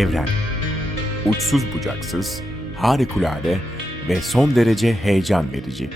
Evren. Uçsuz bucaksız, harikulade ve son derece heyecan verici.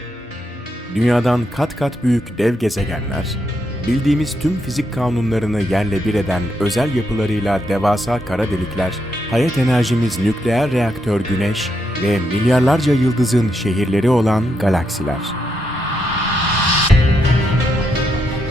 Dünyadan kat kat büyük dev gezegenler, bildiğimiz tüm fizik kanunlarını yerle bir eden özel yapılarıyla devasa kara delikler, hayat enerjimiz nükleer reaktör güneş ve milyarlarca yıldızın şehirleri olan galaksiler.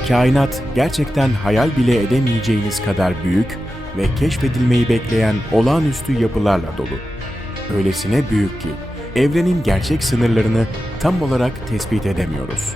Kainat gerçekten hayal bile edemeyeceğiniz kadar büyük ve keşfedilmeyi bekleyen olağanüstü yapılarla dolu. Öylesine büyük ki evrenin gerçek sınırlarını tam olarak tespit edemiyoruz.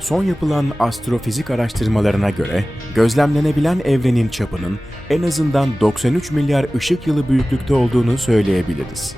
Son yapılan astrofizik araştırmalarına göre gözlemlenebilen evrenin çapının en azından 93 milyar ışık yılı büyüklükte olduğunu söyleyebiliriz.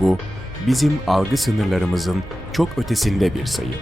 Bu, bizim algı sınırlarımızın çok ötesinde bir sayı.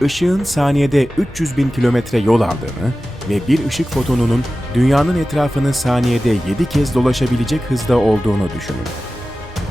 Işığın saniyede 300 bin kilometre yol aldığını ve bir ışık fotonunun dünyanın etrafını saniyede 7 kez dolaşabilecek hızda olduğunu düşünün.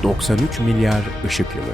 93 milyar ışık yılı.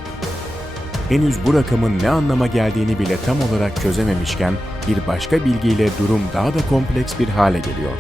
Henüz bu rakamın ne anlama geldiğini bile tam olarak çözememişken bir başka bilgiyle durum daha da kompleks bir hale geliyor.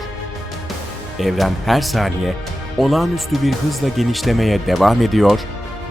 Evren her saniye olağanüstü bir hızla genişlemeye devam ediyor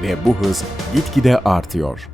ve bu hız gitgide artıyor.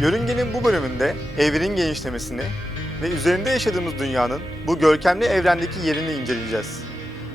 Yörüngenin bu bölümünde evrenin genişlemesini ve üzerinde yaşadığımız dünyanın bu görkemli evrendeki yerini inceleyeceğiz.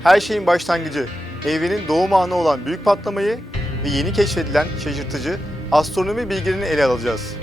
Her şeyin başlangıcı, evrenin doğum anı olan büyük patlamayı ve yeni keşfedilen şaşırtıcı astronomi bilgilerini ele alacağız.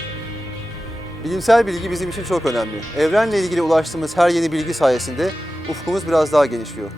Bilimsel bilgi bizim için çok önemli. Evrenle ilgili ulaştığımız her yeni bilgi sayesinde ufkumuz biraz daha genişliyor.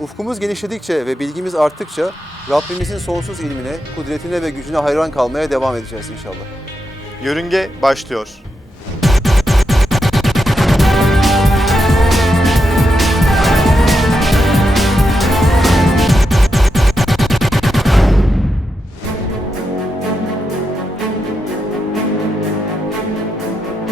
Ufkumuz genişledikçe ve bilgimiz arttıkça Rabbimizin sonsuz ilmine, kudretine ve gücüne hayran kalmaya devam edeceğiz inşallah. Yörünge başlıyor.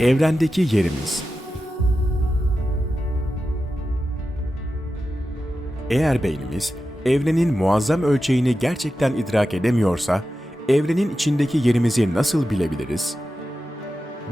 Evrendeki yerimiz Eğer beynimiz evrenin muazzam ölçeğini gerçekten idrak edemiyorsa, evrenin içindeki yerimizi nasıl bilebiliriz?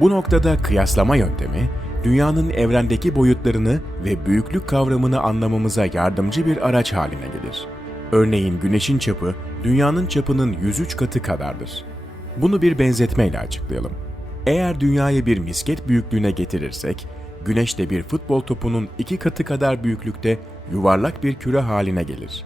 Bu noktada kıyaslama yöntemi, dünyanın evrendeki boyutlarını ve büyüklük kavramını anlamamıza yardımcı bir araç haline gelir. Örneğin güneşin çapı, dünyanın çapının 103 katı kadardır. Bunu bir benzetmeyle açıklayalım. Eğer dünyayı bir misket büyüklüğüne getirirsek, güneş de bir futbol topunun iki katı kadar büyüklükte yuvarlak bir küre haline gelir.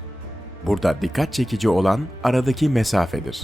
Burada dikkat çekici olan aradaki mesafedir.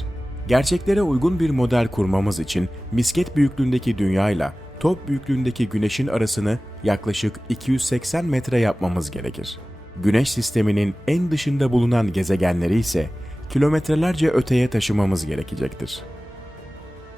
Gerçeklere uygun bir model kurmamız için misket büyüklüğündeki dünyayla top büyüklüğündeki güneşin arasını yaklaşık 280 metre yapmamız gerekir. Güneş sisteminin en dışında bulunan gezegenleri ise kilometrelerce öteye taşımamız gerekecektir.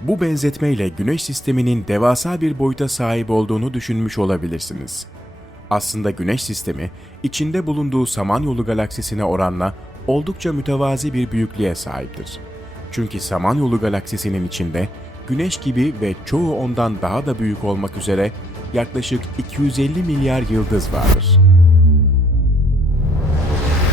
Bu benzetmeyle Güneş sisteminin devasa bir boyuta sahip olduğunu düşünmüş olabilirsiniz. Aslında Güneş sistemi, içinde bulunduğu Samanyolu galaksisine oranla oldukça mütevazi bir büyüklüğe sahiptir. Çünkü Samanyolu galaksisinin içinde Güneş gibi ve çoğu ondan daha da büyük olmak üzere yaklaşık 250 milyar yıldız vardır.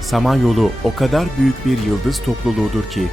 Samanyolu o kadar büyük bir yıldız topluluğudur ki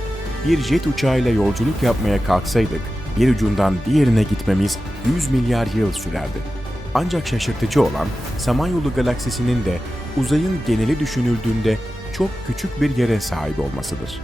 bir jet uçağıyla yolculuk yapmaya kalksaydık bir ucundan diğerine gitmemiz 100 milyar yıl sürerdi. Ancak şaşırtıcı olan Samanyolu galaksisinin de uzayın geneli düşünüldüğünde çok küçük bir yere sahip olmasıdır.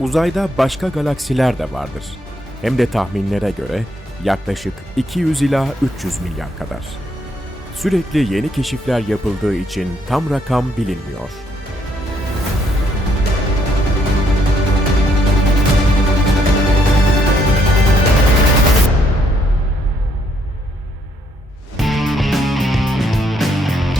Uzayda başka galaksiler de vardır. Hem de tahminlere göre yaklaşık 200 ila 300 milyar kadar. Sürekli yeni keşifler yapıldığı için tam rakam bilinmiyor.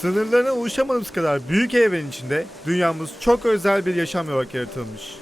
Sınırlarına ulaşamadığımız kadar büyük evrenin içinde dünyamız çok özel bir yaşam olarak yaratılmış.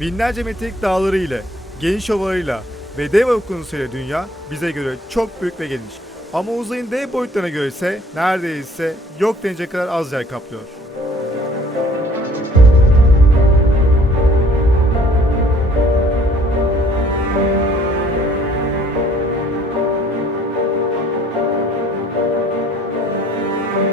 Binlerce metrelik dağları ile, geniş ovalarıyla ve dev okyanusuyla dünya bize göre çok büyük ve geniş. Ama uzayın dev boyutlarına göre ise neredeyse yok denecek kadar az yer kaplıyor.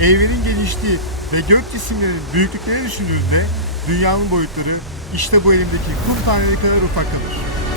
Evrenin genişliği ve gök cisimlerinin büyüklükleri düşündüğünde dünyanın boyutları işte bu elimdeki kum taneleri kadar ufak kalır.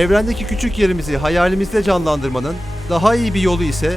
Evrendeki küçük yerimizi hayalimizde canlandırmanın daha iyi bir yolu ise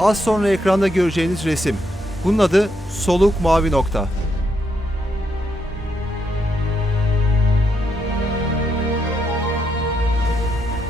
az sonra ekranda göreceğiniz resim. Bunun adı soluk mavi nokta.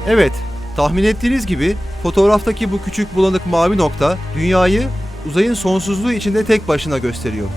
Evet, tahmin ettiğiniz gibi fotoğraftaki bu küçük bulanık mavi nokta dünyayı uzayın sonsuzluğu içinde tek başına gösteriyor.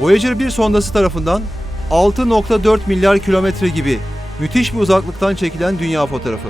Voyager 1 sondası tarafından 6.4 milyar kilometre gibi müthiş bir uzaklıktan çekilen dünya fotoğrafı.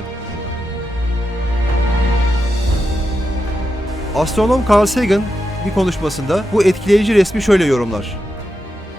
Astronom Carl Sagan bir konuşmasında bu etkileyici resmi şöyle yorumlar.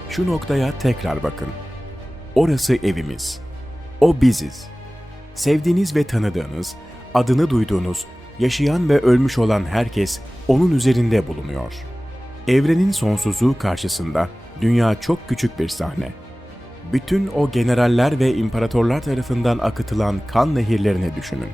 Şu noktaya tekrar bakın. Orası evimiz. O biziz. Sevdiğiniz ve tanıdığınız, adını duyduğunuz, yaşayan ve ölmüş olan herkes onun üzerinde bulunuyor. Evrenin sonsuzluğu karşısında dünya çok küçük bir sahne. Bütün o generaller ve imparatorlar tarafından akıtılan kan nehirlerini düşünün.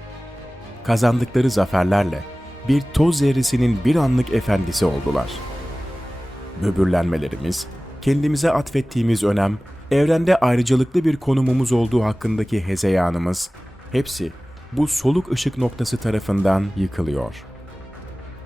Kazandıkları zaferlerle bir toz zerresinin bir anlık efendisi oldular. Böbürlenmelerimiz, kendimize atfettiğimiz önem, evrende ayrıcalıklı bir konumumuz olduğu hakkındaki hezeyanımız, hepsi bu soluk ışık noktası tarafından yıkılıyor.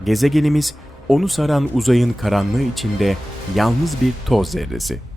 Gezegenimiz, onu saran uzayın karanlığı içinde yalnız bir toz zerresi.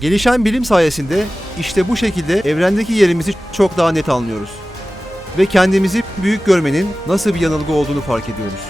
Gelişen bilim sayesinde işte bu şekilde evrendeki yerimizi çok daha net anlıyoruz. Ve kendimizi büyük görmenin nasıl bir yanılgı olduğunu fark ediyoruz.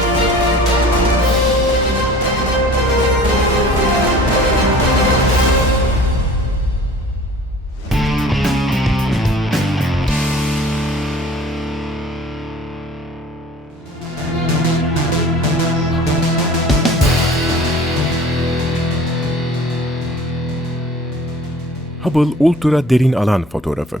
Hubble Ultra Derin Alan Fotoğrafı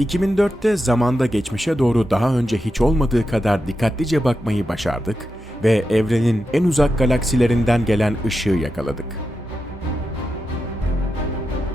...2004'te zamanda geçmişe doğru daha önce hiç olmadığı kadar dikkatlice bakmayı başardık ve evrenin en uzak galaksilerinden gelen ışığı yakaladık.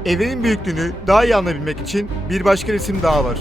Evrenin büyüklüğünü daha iyi anlayabilmek için bir başka resim daha var.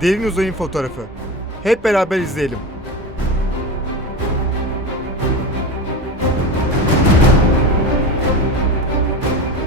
Derin uzayın fotoğrafı. Hep beraber izleyelim.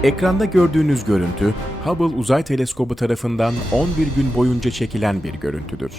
Ekranda gördüğünüz görüntü, Hubble Uzay Teleskobu tarafından 11 gün boyunca çekilen bir görüntüdür.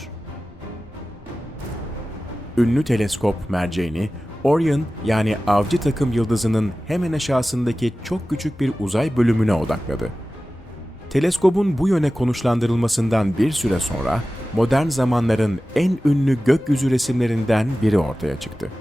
Ünlü teleskop merceğini, Orion yani avcı takım yıldızının hemen aşağısındaki çok küçük bir uzay bölümüne odakladı. Teleskobun bu yöne konuşlandırılmasından bir süre sonra modern zamanların en ünlü gökyüzü resimlerinden biri ortaya çıktı.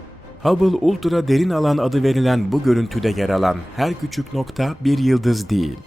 Hubble Ultra Derin Alan adı verilen bu görüntüde yer alan her küçük nokta bir yıldız değil,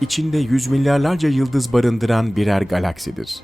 içinde yüz milyarlarca yıldız barındıran birer galaksidir.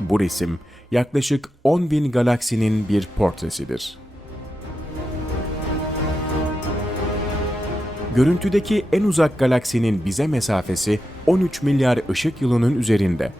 Bu resim yaklaşık 10 bin galaksinin bir portresidir. Görüntüdeki en uzak galaksinin bize mesafesi 13 milyar ışık yılının üzerinde.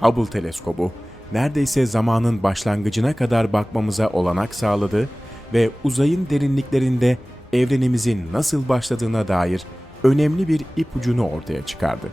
Hubble teleskobu neredeyse zamanın başlangıcına kadar bakmamıza olanak sağladı ve uzayın derinliklerinde evrenimizin nasıl başladığına dair önemli bir ipucunu ortaya çıkardı.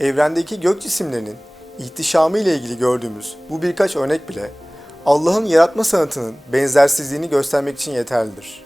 Evrendeki gök cisimlerinin ihtişamı ile ilgili gördüğümüz bu birkaç örnek bile Allah'ın yaratma sanatının benzersizliğini göstermek için yeterlidir.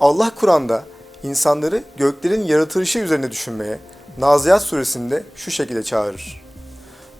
Allah Kur'an'da insanları göklerin yaratılışı üzerine düşünmeye Nazihat suresinde şu şekilde çağırır.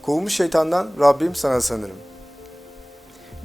Kovulmuş şeytandan Rabbim sana sanırım.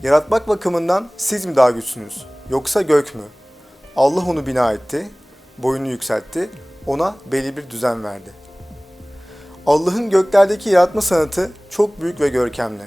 Yaratmak bakımından siz mi daha güçsünüz yoksa gök mü? Allah onu bina etti, boyunu yükseltti, ona belli bir düzen verdi. Allah'ın göklerdeki yaratma sanatı çok büyük ve görkemli.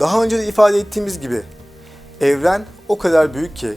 Daha önce de ifade ettiğimiz gibi evren o kadar büyük ki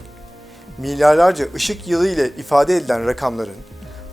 milyarlarca ışık yılı ile ifade edilen rakamların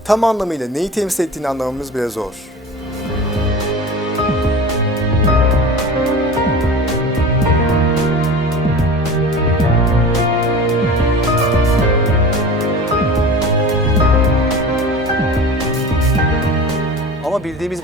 tam anlamıyla neyi temsil ettiğini anlamamız bile zor.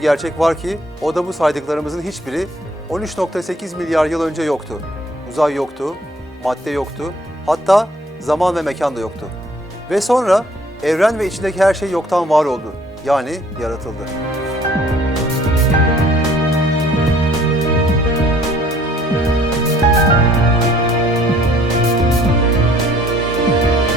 Bir gerçek var ki o da bu saydıklarımızın hiçbiri 13.8 milyar yıl önce yoktu. Uzay yoktu, madde yoktu, hatta zaman ve mekan da yoktu. Ve sonra evren ve içindeki her şey yoktan var oldu. Yani yaratıldı.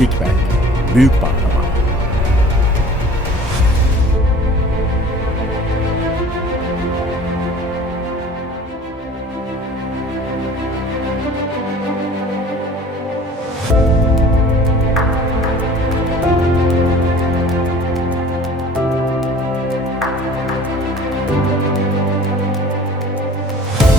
Big Bang, büyük patlama.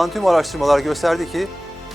Yapılan tüm araştırmalar gösterdi ki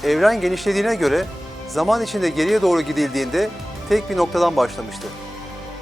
evren genişlediğine göre zaman içinde geriye doğru gidildiğinde tek bir noktadan başlamıştı.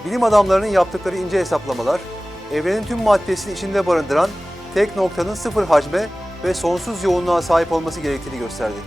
Bilim adamlarının yaptıkları ince hesaplamalar evrenin tüm maddesini içinde barındıran tek noktanın sıfır hacme ve sonsuz yoğunluğa sahip olması gerektiğini gösterdi.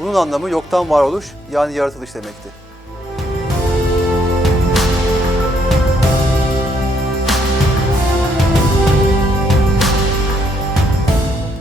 Bunun anlamı yoktan varoluş yani yaratılış demekti.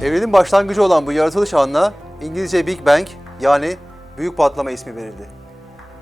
Evrenin başlangıcı olan bu yaratılış anına İngilizce Big Bang yani büyük patlama ismi verildi.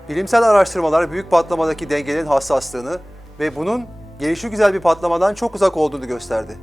Bilimsel araştırmalar büyük patlamadaki dengenin hassaslığını ve bunun gelişigüzel bir patlamadan çok uzak olduğunu gösterdi.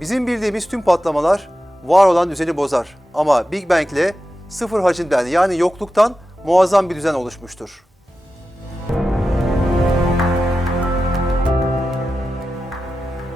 Bizim bildiğimiz tüm patlamalar var olan düzeni bozar ama Big Bang ile sıfır hacimden yani yokluktan muazzam bir düzen oluşmuştur.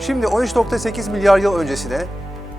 Şimdi 13.8 milyar yıl öncesine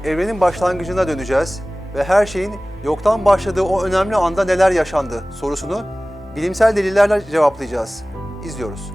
evrenin başlangıcına döneceğiz ve her şeyin yoktan başladığı o önemli anda neler yaşandı sorusunu bilimsel delillerle cevaplayacağız. İzliyoruz.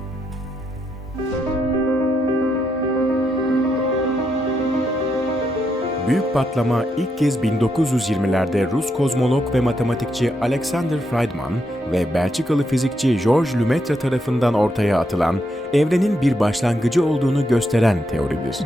Büyük patlama ilk kez 1920'lerde Rus kozmolog ve matematikçi Alexander Friedman ve Belçikalı fizikçi Georges Lemaitre tarafından ortaya atılan evrenin bir başlangıcı olduğunu gösteren teoridir.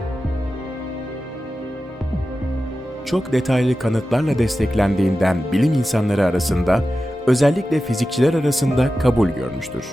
Çok detaylı kanıtlarla desteklendiğinden bilim insanları arasında, özellikle fizikçiler arasında kabul görmüştür.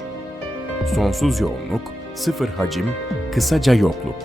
Sonsuz yoğunluk, sıfır hacim, kısaca yokluk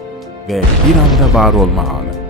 ve bir anda var olma anı.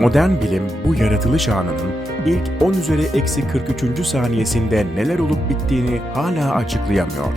Modern bilim bu yaratılış anının ilk 10 üzeri eksi 43. saniyesinde neler olup bittiğini hala açıklayamıyor.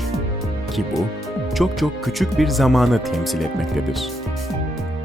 Ki bu çok çok küçük bir zamanı temsil etmektedir.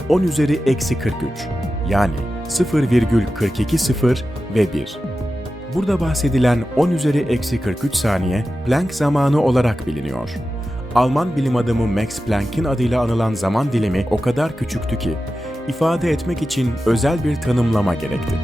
10 üzeri eksi 43 yani 0,420 ve 1. Burada bahsedilen 10 üzeri eksi 43 saniye Planck zamanı olarak biliniyor. Alman bilim adamı Max Planck'in adıyla anılan zaman dilimi o kadar küçüktü ki ifade etmek için özel bir tanımlama gerekti.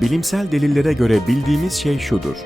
Bilimsel delillere göre bildiğimiz şey şudur.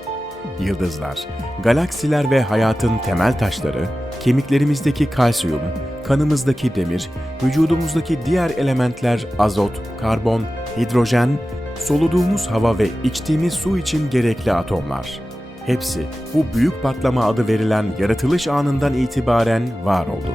Yıldızlar, galaksiler ve hayatın temel taşları, kemiklerimizdeki kalsiyum, kanımızdaki demir, vücudumuzdaki diğer elementler azot, karbon, hidrojen, soluduğumuz hava ve içtiğimiz su için gerekli atomlar. hepsi bu büyük patlama adı verilen yaratılış anından itibaren var oldu.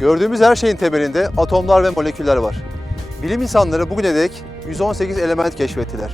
Gördüğümüz her şeyin temelinde atomlar ve moleküller var. Bilim insanları bugüne dek 118 element keşfettiler.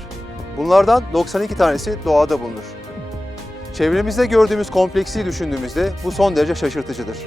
Bunlardan 92 tanesi doğada bulunur. Çevremizde gördüğümüz kompleksliği düşündüğümüzde bu son derece şaşırtıcıdır.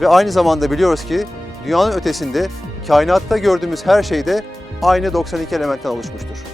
Ve aynı zamanda biliyoruz ki dünyanın ötesinde kainatta gördüğümüz her şey de aynı 92 elementten oluşmuştur.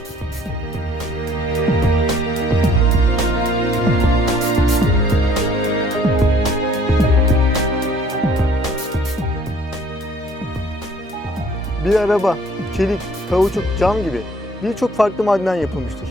Bir araba, çelik, kauçuk, cam gibi birçok farklı maddeden yapılmıştır.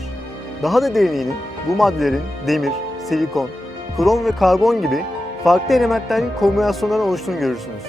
Daha da derinliğinin bu maddelerin demir, silikon, krom ve karbon gibi farklı elementlerin kombinasyonlarından oluştuğunu görürsünüz.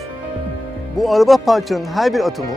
Bu araba parçanın her bir atomu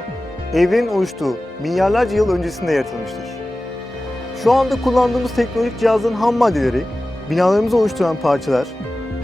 evrenin oluştuğu milyarlarca yıl öncesinde yaratılmıştır. Şu anda kullandığımız teknolojik cihazların ham maddeleri, binalarımızı oluşturan parçalar,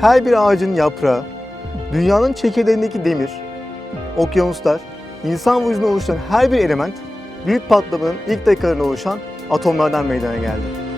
her bir ağacın yaprağı, dünyanın çekirdeğindeki demir, okyanuslar, insan vücudunu oluşturan her bir element büyük patlamanın ilk dakikalarında oluşan atomlardan meydana geldi.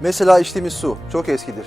Mesela içtiğimiz su çok eskidir.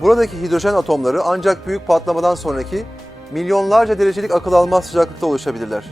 Buradaki hidrojen atomları ancak büyük patlamadan sonraki milyonlarca derecelik akıl almaz sıcaklıkta oluşabilirler.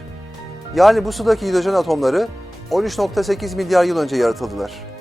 Yani bu sudaki hidrojen atomları 13.8 milyar yıl önce yaratıldılar.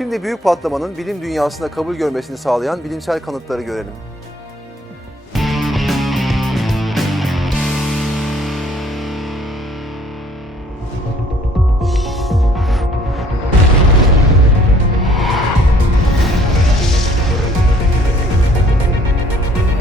Şimdi büyük patlamanın bilim dünyasında kabul görmesini sağlayan bilimsel kanıtları görelim.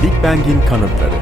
Big Bang'in kanıtları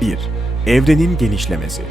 1. Evrenin genişlemesi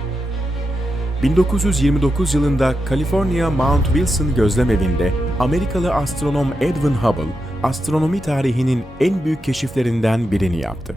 1929 yılında Kaliforniya Mount Wilson gözlemevinde Amerikalı astronom Edwin Hubble, astronomi tarihinin en büyük keşiflerinden birini yaptı.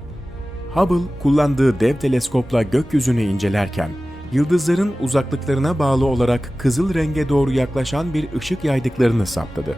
Hubble, kullandığı dev teleskopla gökyüzünü incelerken, yıldızların uzaklıklarına bağlı olarak kızıl renge doğru yaklaşan bir ışık yaydıklarını saptadı.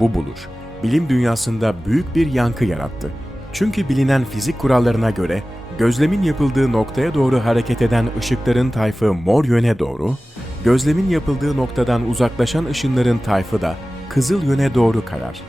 Bu buluş, bilim dünyasında büyük bir yankı yarattı. Çünkü bilinen fizik kurallarına göre gözlemin yapıldığı noktaya doğru hareket eden ışıkların tayfı mor yöne doğru, gözlemin yapıldığı noktadan uzaklaşan ışınların tayfı da kızıl yöne doğru kayar.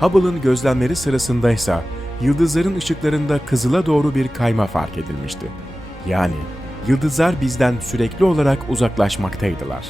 Hubble'ın gözlemleri sırasındaysa yıldızların ışıklarında kızıla doğru bir kayma fark edilmişti. Yani yıldızlar bizden sürekli olarak uzaklaşmaktaydılar.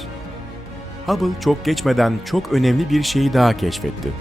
Hubble çok geçmeden çok önemli bir şeyi daha keşfetti.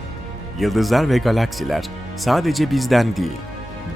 Yıldızlar ve galaksiler sadece bizden değil,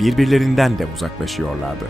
birbirlerinden de uzaklaşıyorlardı.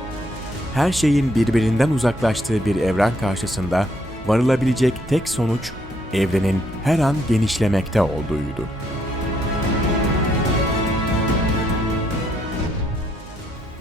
Her şeyin birbirinden uzaklaştığı bir evren karşısında varılabilecek tek sonuç evrenin her an genişlemekte olduğuydu.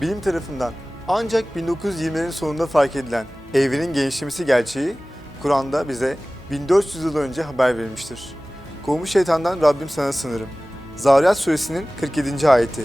Bilim tarafından ancak 1920'lerin sonunda fark edilen evrenin genişlemesi gerçeği Kur'an'da bize 1400 yıl önce haber verilmiştir. Kovmuş şeytandan Rabbim sana sınırım. Zariyat suresinin 47. ayeti.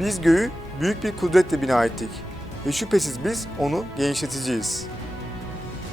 Biz göğü büyük bir kudretle bina ettik ve şüphesiz biz onu genişleteceğiz.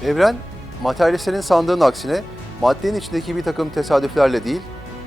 Evren, materyalistlerin sandığının aksine maddenin içindeki bir takım tesadüflerle değil,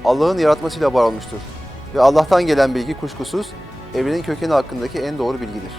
Allah'ın yaratmasıyla var olmuştur. Ve Allah'tan gelen bilgi kuşkusuz evrenin kökeni hakkındaki en doğru bilgidir.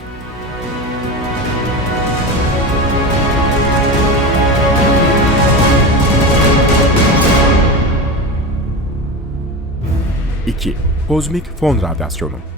İki, Kozmik fon radyasyonu.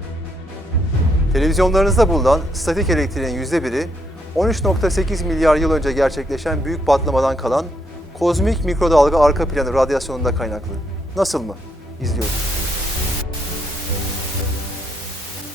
Televizyonlarınızda bulunan statik elektriğin yüzde biri 13.8 milyar yıl önce gerçekleşen büyük patlamadan kalan kozmik mikrodalga arka planı radyasyonunda kaynaklı. Nasıl mı? İzliyoruz.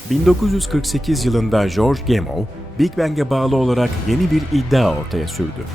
1948 yılında George Gamow, Big Bang'e bağlı olarak yeni bir iddia ortaya sürdü.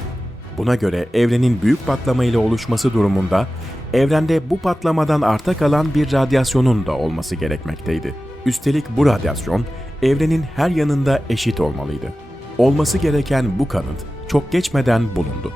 Buna göre evrenin büyük patlama ile oluşması durumunda evrende bu patlamadan arta kalan bir radyasyonun da olması gerekmekteydi. Üstelik bu radyasyon evrenin her yanında eşit olmalıydı. Olması gereken bu kanıt çok geçmeden bulundu.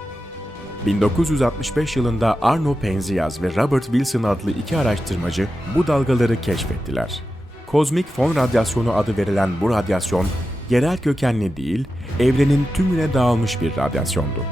1965 yılında Arno Penzias ve Robert Wilson adlı iki araştırmacı bu dalgaları keşfettiler. Kozmik fon radyasyonu adı verilen bu radyasyon, yerel kökenli değil, evrenin tümüne dağılmış bir radyasyondu.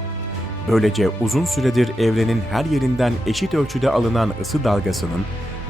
Böylece uzun süredir evrenin her yerinden eşit ölçüde alınan ısı dalgasının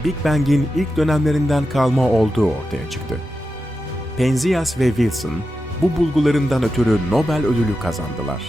Big Bang'in ilk dönemlerinden kalma olduğu ortaya çıktı. Penzias ve Wilson bu bulgularından ötürü Nobel ödülü kazandılar.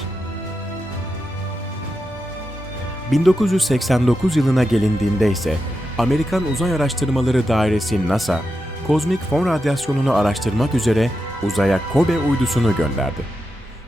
1989 yılına gelindiğinde ise Amerikan Uzay Araştırmaları Dairesi NASA, kozmik fon radyasyonunu araştırmak üzere uzaya Kobe uydusunu gönderdi.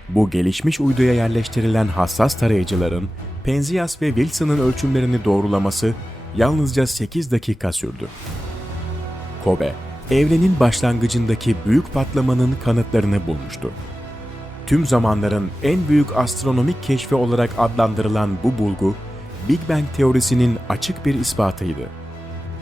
Bu gelişmiş uyduya yerleştirilen hassas tarayıcıların Penzias ve Wilson'ın ölçümlerini doğrulaması yalnızca 8 dakika sürdü. Kobe, evrenin başlangıcındaki büyük patlamanın kanıtlarını bulmuştu. Tüm zamanların en büyük astronomik keşfi olarak adlandırılan bu bulgu, Big Bang teorisinin açık bir ispatıydı.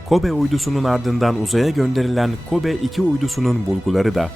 Kobe uydusunun ardından uzaya gönderilen Kobe 2 uydusunun bulguları da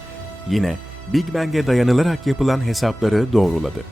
yine Big Bang'e dayanılarak yapılan hesapları doğruladı.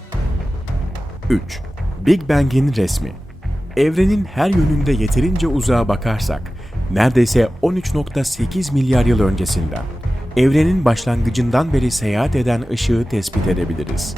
3. Big Bang'in resmi Evrenin her yönünde yeterince uzağa bakarsak, neredeyse 13.8 milyar yıl öncesinden, evrenin başlangıcından beri seyahat eden ışığı tespit edebiliriz.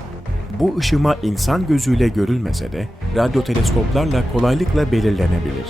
Bu ışıma insan gözüyle görülmese de radyo teleskoplarla kolaylıkla belirlenebilir.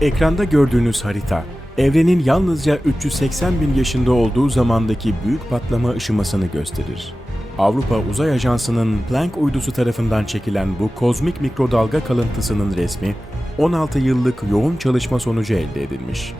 Ekranda gördüğünüz harita, evrenin yalnızca 380 bin yaşında olduğu zamandaki büyük patlama ışımasını gösterir. Avrupa Uzay Ajansı'nın Planck uydusu tarafından çekilen bu kozmik mikrodalga kalıntısının resmi, 16 yıllık yoğun çalışma sonucu elde edilmiş.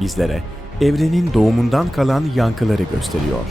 Bizlere evrenin doğumundan kalan yankıları gösteriyor.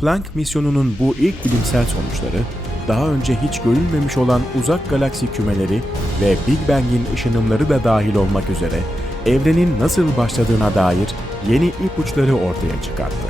Planck misyonunun bu ilk bilimsel sonuçları, daha önce hiç görülmemiş olan uzak galaksi kümeleri ve Big Bang'in ışınımları da dahil olmak üzere evrenin nasıl başladığına dair yeni ipuçları ortaya çıkarttı.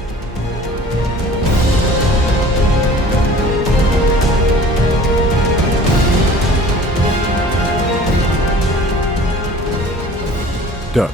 Dört.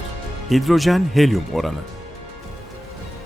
Hidrojen-helyum oranı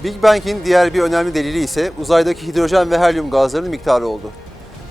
Big Bang'in diğer bir önemli delili ise uzaydaki hidrojen ve helyum gazlarının miktarı oldu.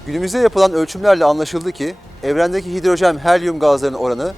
Günümüzde yapılan ölçümlerle anlaşıldı ki evrendeki hidrojen helyum gazlarının oranı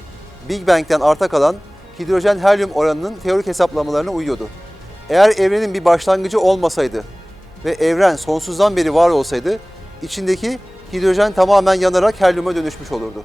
Big Bang'den arta kalan hidrojen helyum oranının teorik hesaplamalarına uyuyordu. Eğer evrenin bir başlangıcı olmasaydı ve evren sonsuzdan beri var olsaydı içindeki hidrojen tamamen yanarak helyuma dönüşmüş olurdu.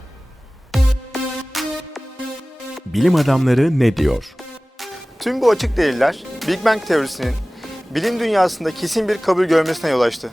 Bilim adamları ne diyor? Tüm bu açık deliller Big Bang teorisinin bilim dünyasında kesin bir kabul görmesine yol açtı.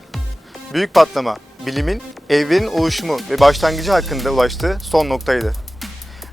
Büyük patlama, bilimin evrenin oluşumu ve başlangıcı hakkında ulaştığı son noktaydı.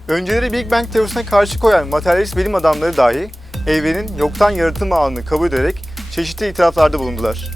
Önceleri Big Bang teorisine karşı koyan materyalist bilim adamları dahi evrenin yoktan yaratılma anını kabul ederek çeşitli itiraflarda bulundular.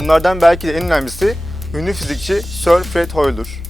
Bunlardan belki de en önemlisi ünlü fizikçi Sir Fred Hoyle'dur.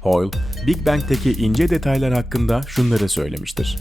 Hoyle, Big Bang'teki ince detaylar hakkında şunları söylemiştir.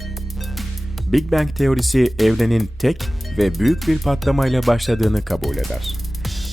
Big Bang teorisi evrenin tek ve büyük bir patlamayla başladığını kabul eder.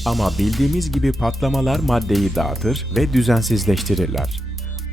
Ama bildiğimiz gibi patlamalar maddeyi dağıtır ve düzensizleştirirler.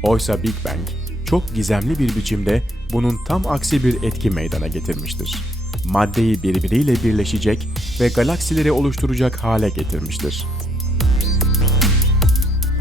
Oysa Big Bang çok gizemli bir biçimde bunun tam aksi bir etki meydana getirmiştir. Maddeyi birbiriyle birleşecek ve galaksileri oluşturacak hale getirmiştir.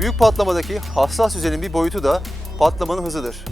Büyük patlamadaki hassas yüzeyin bir boyutu da patlamanın hızıdır.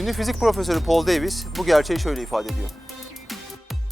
Ünlü fizik profesörü Paul Davies bu gerçeği şöyle ifade ediyor.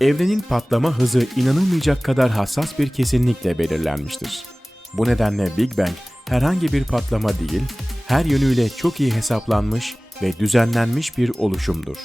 Evrenin patlama hızı inanılmayacak kadar hassas bir kesinlikle belirlenmiştir. Bu nedenle Big Bang herhangi bir patlama değil, her yönüyle çok iyi hesaplanmış ve düzenlenmiş bir oluşumdur.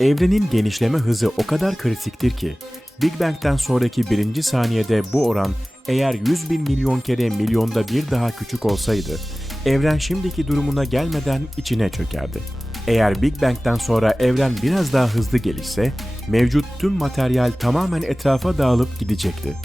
Evrenin genişleme hızı o kadar kritiktir ki, Big Bang'den sonraki birinci saniyede bu oran eğer 100 bin milyon kere milyonda bir daha küçük olsaydı, evren şimdiki durumuna gelmeden içine çökerdi. Eğer Big Bang'den sonra evren biraz daha hızlı gelişse, mevcut tüm materyal tamamen etrafa dağılıp gidecekti.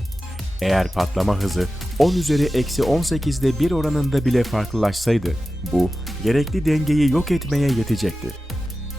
Eğer patlama hızı 10 üzeri eksi 18'de bir oranında bile farklılaşsaydı, bu gerekli dengeyi yok etmeye yetecekti.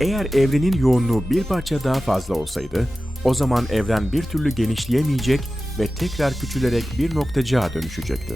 Eğer evrenin yoğunluğu bir parça daha fazla olsaydı, o zaman evren bir türlü genişleyemeyecek ve tekrar küçülerek bir noktacığa dönüşecekti.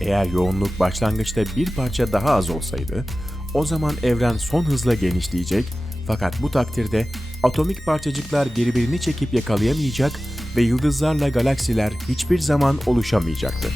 Eğer yoğunluk başlangıçta bir parça daha az olsaydı, o zaman evren son hızla genişleyecek fakat bu takdirde atomik parçacıklar birbirini çekip yakalayamayacak ve yıldızlarla galaksiler hiçbir zaman oluşamayacaktı.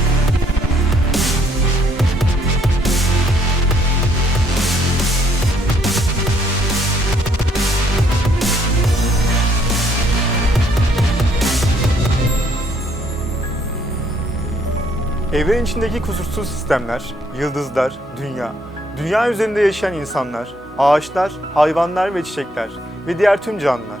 Sistemler, yıldızlar, dünya, dünya üzerinde yaşayan insanlar, ağaçlar, hayvanlar ve çiçekler ve diğer tüm canlılar.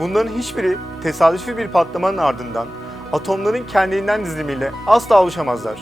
Bunların hiçbiri tesadüfi bir patlamanın ardından atomların kendiliğinden dizilimiyle asla oluşamazlar.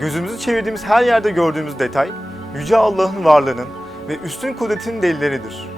Gözümüzü çevirdiğimiz her yerde gördüğümüz detay, Yüce Allah'ın varlığının ve üstün kudretinin delilleridir.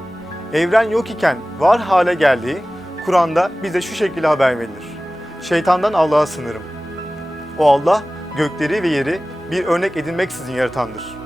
Evren yok iken var hale geldiği, Kur'an'da bize şu şekilde haber verilir. Şeytandan Allah'a sınırım. O Allah gökleri ve yeri bir örnek edinmeksizin yaratandır.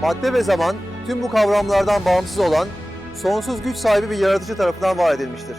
Madde ve zaman tüm bu kavramlardan bağımsız olan sonsuz güç sahibi bir yaratıcı tarafından var edilmiştir.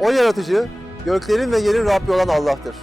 O yaratıcı göklerin ve yerin Rabbi olan Allah'tır.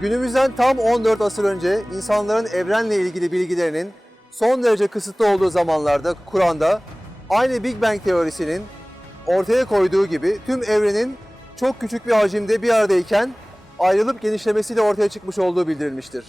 Günümüzden tam 14 asır önce insanların evrenle ilgili bilgilerinin son derece kısıtlı olduğu zamanlarda Kur'an'da aynı Big Bang teorisinin ortaya koyduğu gibi tüm evrenin çok küçük bir hacimde bir aradayken ayrılıp genişlemesiyle ortaya çıkmış olduğu bildirilmiştir.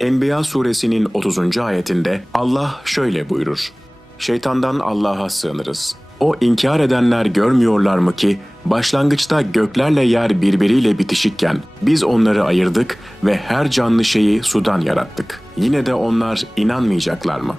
Enbiya suresinin 30. ayetinde Allah şöyle buyurur. Şeytandan Allah'a sığınırız. O inkar edenler görmüyorlar mı ki başlangıçta göklerle yer birbiriyle bitişikken biz onları ayırdık ve her canlı şeyi sudan yarattık. Yine de onlar inanmayacaklar mı?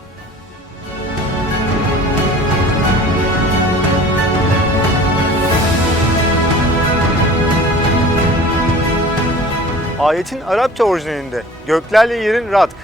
Ayetin Arapça orijinalinde göklerle yerin ratk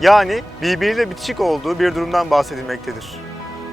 yani birbiriyle bitişik olduğu bir durumdan bahsedilmektedir.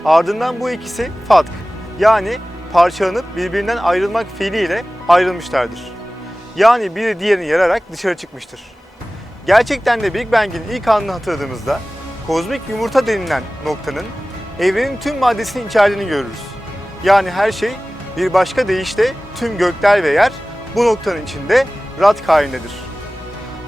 Ardından bu ikisi fatk yani parçalanıp birbirinden ayrılmak fiiliyle ayrılmışlardır. Yani biri diğerini yararak dışarı çıkmıştır. Gerçekten de Big Bang'in ilk anını hatırladığımızda kozmik yumurta denilen noktanın evrenin tüm maddesini içerdiğini görürüz. Yani her şey bir başka deyişle tüm gökler ve yer bu noktanın içinde ratk halindedir.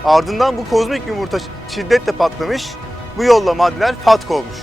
Ardından bu kozmik yumurta şiddetle patlamış, bu yolla maddeler fatk olmuş.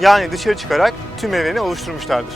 Yani dışarı çıkarak tüm evreni oluşturmuşlardır.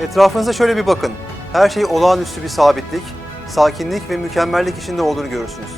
Etrafınıza şöyle bir bakın. Her şey olağanüstü bir sabitlik, sakinlik ve mükemmellik içinde olduğunu görürsünüz.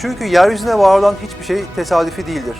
Çünkü yeryüzünde var olan hiçbir şey tesadüfi değildir.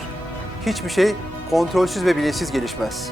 Hiçbir şey kontrolsüz ve bilinçsiz gelişmez.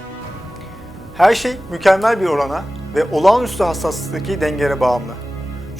Her şey mükemmel bir orana ve olağanüstü hassaslıktaki dengeye bağımlı.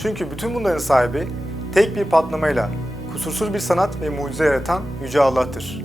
Çünkü bütün bunların sahibi tek bir patlamayla kusursuz bir sanat ve mucize yaratan Yüce Allah'tır.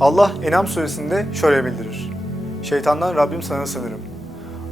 Allah Enam suresinde şöyle bildirir. Şeytandan Rabbim sana sınırım.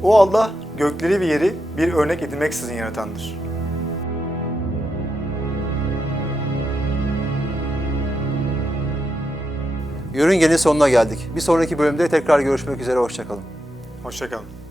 O Allah gökleri ve yeri bir örnek edinmeksizin yaratandır. Yörüngenin sonuna geldik. Bir sonraki bölümde tekrar görüşmek üzere, hoşçakalın. Hoşçakalın.